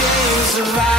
gaze around.